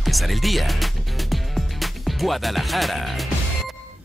empezar el día. Guadalajara.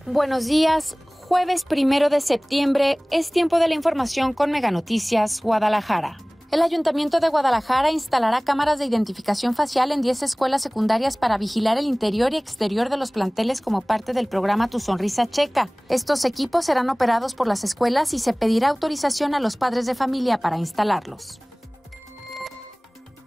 Buenos días. Jueves primero de septiembre es tiempo de la información con Mega Noticias Guadalajara. El Ayuntamiento de Guadalajara instalará cámaras de identificación facial en 10 escuelas secundarias para vigilar el interior y exterior de los planteles como parte del programa Tu Sonrisa Checa. Estos equipos serán operados por las escuelas y se pedirá autorización a los padres de familia para instalarlos.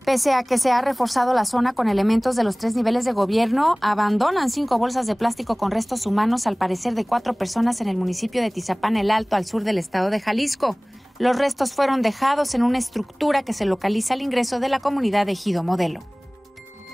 Pese a que se ha reforzado la zona con elementos de los tres niveles de gobierno, abandonan cinco bolsas de plástico con restos humanos, al parecer de cuatro personas en el municipio de Tizapán el Alto, al sur del estado de Jalisco. Los restos fueron dejados en una estructura que se localiza al ingreso de la comunidad de Ejido Modelo.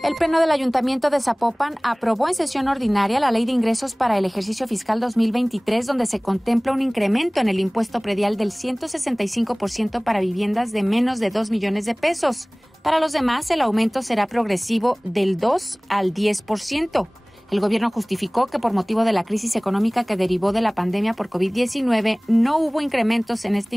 El Pleno del Ayuntamiento de Zapopan aprobó en sesión ordinaria la Ley de Ingresos para el ejercicio fiscal 2023, donde se contempla un incremento en el impuesto predial del 165% para viviendas de menos de 2 millones de pesos. Para los demás, el aumento será progresivo del 2 al 10%. El gobierno justificó que por motivo de la crisis económica que derivó de la pandemia por COVID-19 no hubo incrementos en este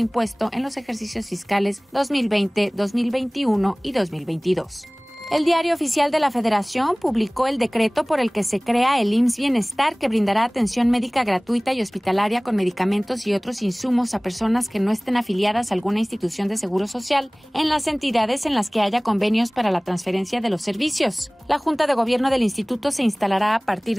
impuesto en los ejercicios fiscales 2020, 2021 y 2022. El Diario Oficial de la Federación publicó el decreto por el que se crea el IMSS Bienestar que brindará atención médica gratuita y hospitalaria con medicamentos y otros insumos a personas que no estén afiliadas a alguna institución de seguro social en las entidades en las que haya convenios para la transferencia de los servicios. La Junta de Gobierno del Instituto se instalará a partir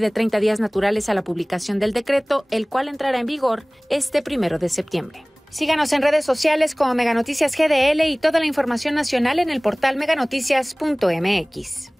de 30 días naturales a la publicación del decreto, el cual entrará en vigor este primero de septiembre. Síganos en redes sociales como Mega Noticias GDL y toda la información nacional en el portal meganoticias.mx.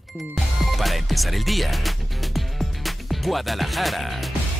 Para empezar el día, Guadalajara.